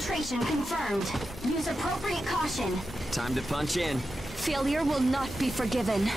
Infiltration confirmed. Use appropriate caution. Time to punch in. Failure will not be forgiven.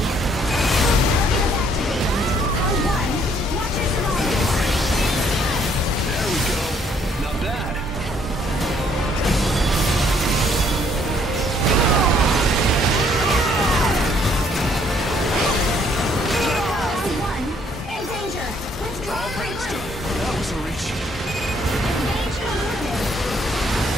you.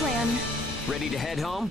Plan. Ready to head home?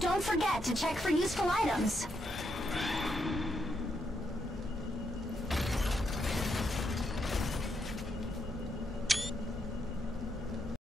Don't forget to check for useful items.